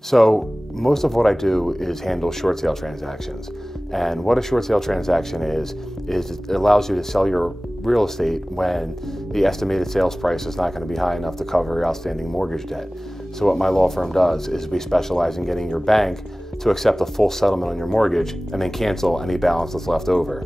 So most of what I do is handle short sale transactions. And what a short sale transaction is, is it allows you to sell your real estate when the estimated sales price is not going to be high enough to cover your outstanding mortgage debt. So what my law firm does is we specialize in getting your bank to accept a full settlement on your mortgage and then cancel any balance that's left over.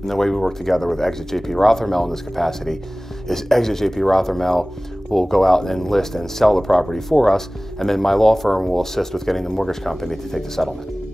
And the way we work together with Exit JP Rothermel in this capacity is Exit JP Rothermel will go out and list and sell the property for us, and then my law firm will assist with getting the mortgage company to take the settlement.